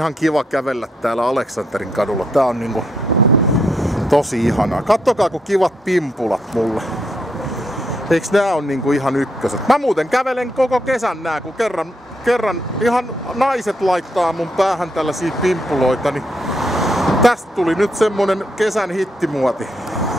Ihan kiva kävellä täällä Aleksanterin kadulla. Tää on niinku tosi ihanaa. Kattokaa kun kivat pimpulat mulle. Eiks nää on niinku ihan ykköset? Mä muuten kävelen koko kesän nää, kun kerran, kerran ihan naiset laittaa mun päähän tällaisia pimpuloita, niin tästä tuli nyt semmonen kesän hittimuoti.